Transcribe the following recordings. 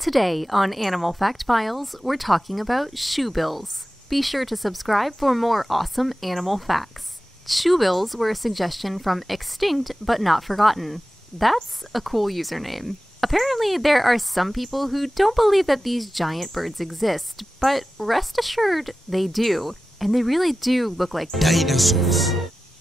Today on Animal Fact Files, we're talking about shoebills. Be sure to subscribe for more awesome animal facts. Shoebills were a suggestion from Extinct But Not Forgotten. That's a cool username. Apparently, there are some people who don't believe that these giant birds exist, but rest assured, they do. And they really do look like Dinosaurs.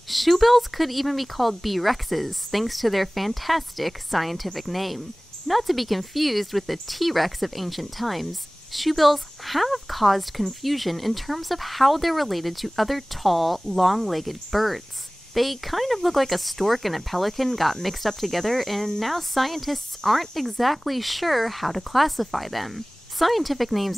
Shoebills could even be called B. rexes, thanks to their fantastic scientific name. Not to be confused with the T Rex of ancient times, shoebills have caused confusion in terms of how they're related to other tall, long legged birds. They kind of look like a stork and a pelican got mixed up together, and now scientists aren't exactly sure how to classify them. Scientific names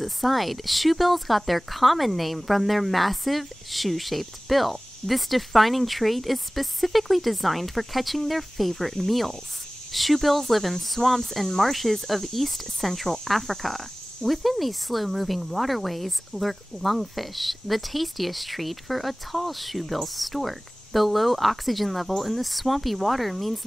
aside, shoebills got their common name from their massive, shoe shaped bill. This defining trait is specifically designed for catching their favorite meals. Shoebills live in swamps and marshes of east central Africa. Within these slow moving waterways lurk lungfish, the tastiest treat for a tall shoebill stork. The low oxygen level in the swampy water means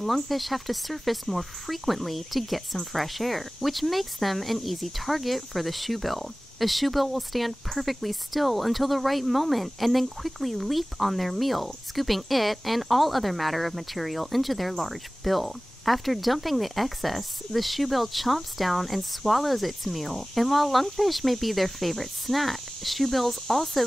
lungfish have to surface more frequently to get some fresh air, which makes them an easy target for the shoebill. A shoebill will stand perfectly still until the right moment and then quickly leap on their meal, scooping it and all other matter of material into their large bill. After dumping the excess, the shoebill chomps down and swallows its meal, and while lungfish may be their favorite snack, shoebills also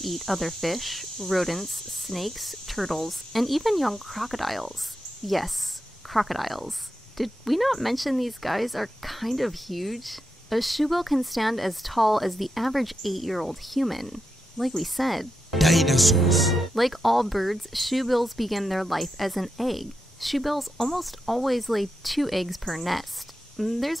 eat other fish, rodents, snakes, turtles, and even young crocodiles. Yes, crocodiles. Did we not mention these guys are kind of huge? A shoebill can stand as tall as the average 8-year-old human. Like we said, Dinosaurs. like all birds, shoebills begin their life as an egg, Shoebills almost always lay two eggs per nest. Mm, there's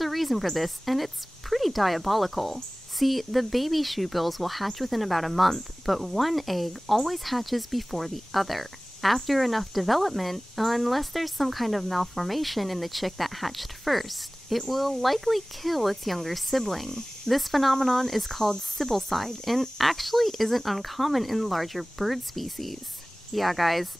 a reason for this, and it's pretty diabolical. See, the baby shoebills will hatch within about a month, but one egg always hatches before the other. After enough development, unless there's some kind of malformation in the chick that hatched first, it will likely kill its younger sibling. This phenomenon is called siblicide and actually isn't uncommon in larger bird species. Yeah, guys,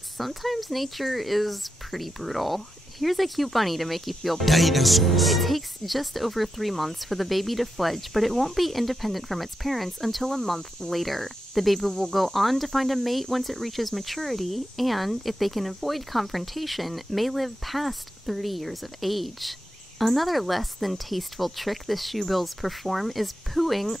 sometimes nature is pretty brutal. Here's a cute bunny to make you feel better. Dinosaurs. It takes just over three months for the baby to fledge, but it won't be independent from its parents until a month later. The baby will go on to find a mate once it reaches maturity, and, if they can avoid confrontation, may live past 30 years of age. Another less than tasteful trick the shoebills perform is pooing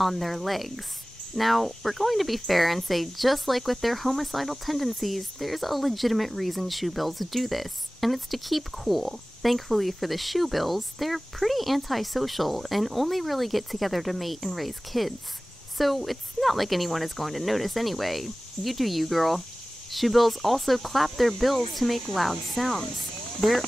on their legs. Now, we're going to be fair and say just like with their homicidal tendencies, there's a legitimate reason shoebills do this, and it's to keep cool. Thankfully for the shoebills, they're pretty antisocial and only really get together to mate and raise kids. So it's not like anyone is going to notice anyway. You do you, girl. Shoebills also clap their bills to make loud sounds. They're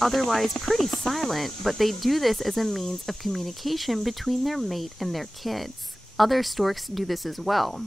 otherwise pretty silent, but they do this as a means of communication between their mate and their kids. Other storks do this as well.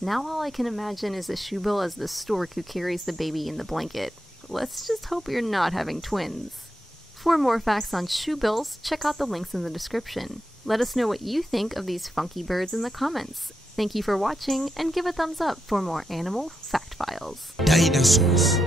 now all I can imagine is a shoebill as the stork who carries the baby in the blanket. Let's just hope you're not having twins. For more facts on shoebills, check out the links in the description. Let us know what you think of these funky birds in the comments. Thank you for watching, and give a thumbs up for more animal fact files. Dinosaurs.